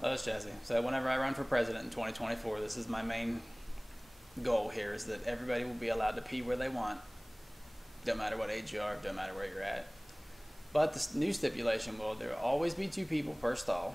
Well, that's Jesse. So whenever I run for president in 2024, this is my main goal here: is that everybody will be allowed to pee where they want, don't matter what age you are, don't matter where you're at. But the new stipulation will there will always be two people per stall.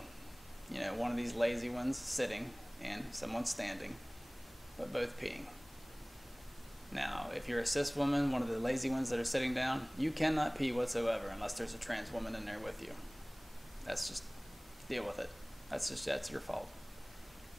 You know, one of these lazy ones sitting and someone standing, but both peeing. Now, if you're a cis woman, one of the lazy ones that are sitting down, you cannot pee whatsoever unless there's a trans woman in there with you. That's just deal with it. That's just that's your fault.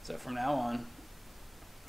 So from now on,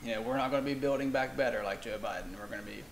you know, we're not going to be building back better like Joe Biden. We're going to be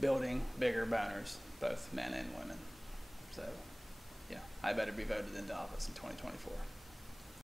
building bigger boners, both men and women. So, yeah, I better be voted into office in 2024.